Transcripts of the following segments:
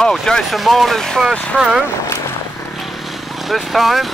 Wow, Jason Moreland's first through. This time.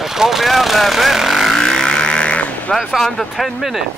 They caught me out there a bit. That's under 10 minutes.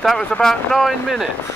That was about 9 minutes.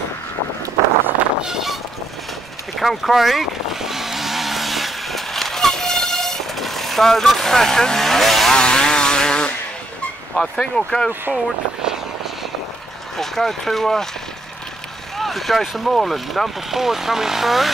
Here come Craig. So this session, I think we'll go forward. We'll go to uh, to Jason Moreland. Number four coming through.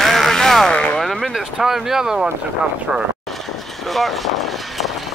There we go. In a minute's time, the other ones will come through.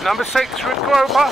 Number six, Rick Groper.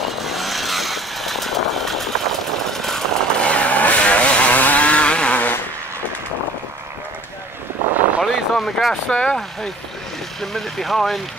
Well, he's on the gas there. He's, he's a minute behind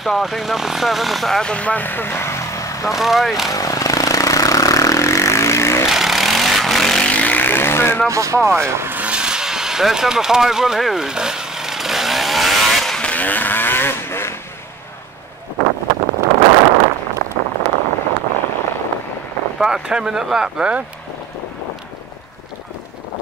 starting. Number seven is Adam Manson. Number eight. There, number five. There's number five, Will Hughes. About a 10 minute lap there.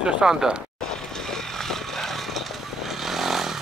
Just under.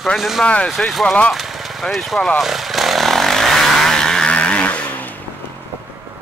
Brendan Mayers, he's well up. He's well up.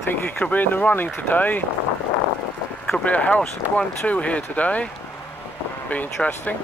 think he could be in the running today. Be a house at 1-2 here today. Be interesting.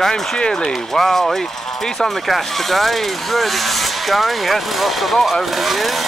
James Yearley, wow, he, he's on the gas today. He's really going. He hasn't lost a lot over the years.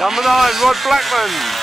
Number nine, Rod Blackman.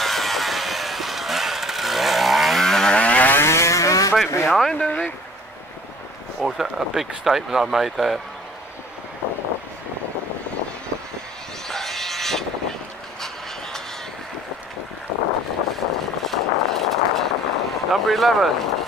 Bit behind, isn't he? Or is that a big statement I made there? Number 11.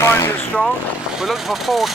Fine and strong. We're looking for 14.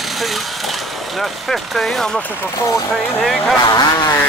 That's 15. I'm looking for 14. Here he comes.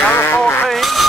Number 14.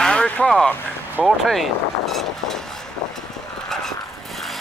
Harry Clark. 14.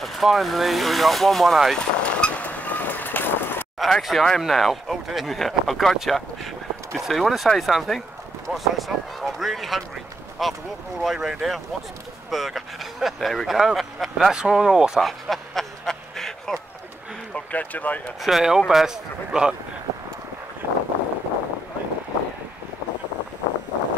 And finally, we got 118. Actually, I am now. Oh dear. I've got you. So you want to say something? Want to say something? I'm really hungry. After walking all the way around here, some burger. There we go. That's from an author. I'll catch you later. Say all best. Right.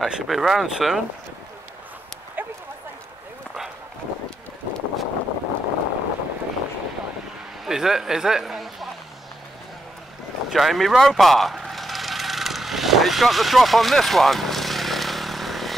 I should be around soon. Everything I say to Is it? Is it? Jamie Roper. He's got the drop on this one.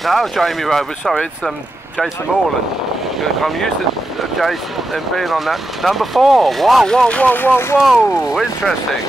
No, Jamie Roper. Sorry, it's um, Jason Moreland. I'm used to Jason and being on that. Number four. Whoa, whoa, whoa, whoa, whoa. Interesting.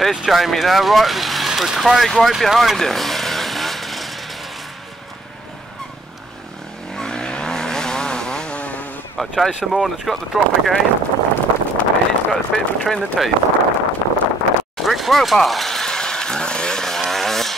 It's Jamie now, right with Craig right behind him. Oh, Jason Moreland's got the drop again. He's got a bit between the teeth. Rick Roper.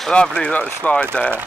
Lovely little slide there.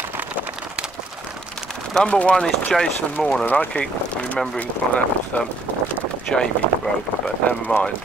Number one is Jason Moreland. I keep remembering well, that was um, Jamie Roper, but never mind.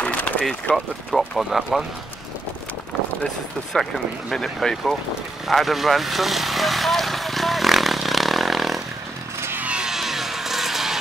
He, he's got the drop on that one. This is the second minute people. Adam Ransom.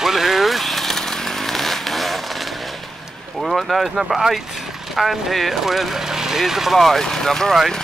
Will Hughes. We want those number eight. And here, well, here's the Blige, number eight.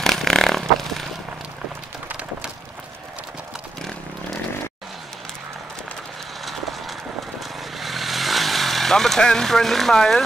Number 10, Brendan Mayers.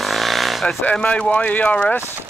That's M-A-Y-E-R-S.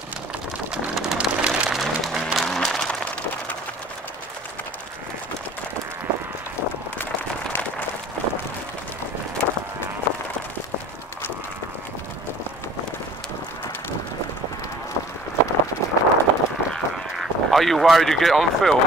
Are you worried you get on film?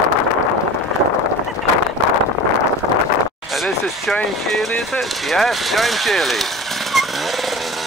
and this is James Geely, is it? Yes, James Geely.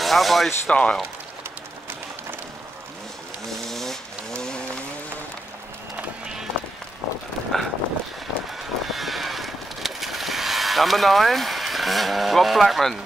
How about his style? Number nine, Rob Blackman.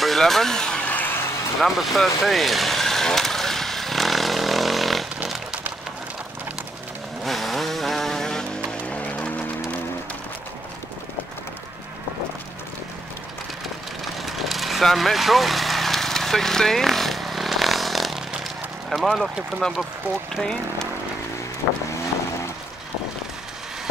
Number 11, number 13. Sam Mitchell, 16. Am I looking for number 14?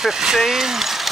15.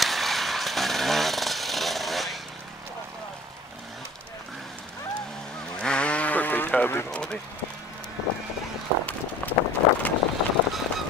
Could be Toby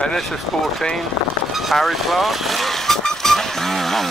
And this is 14, Harry Clark.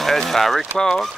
There's Harry Clark.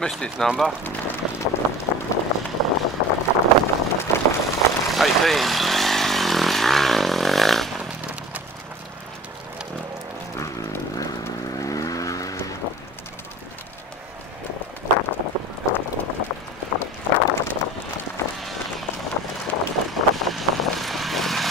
Missed his number. 18.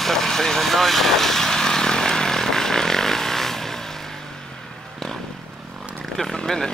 Seventeen and nineteen. Different minutes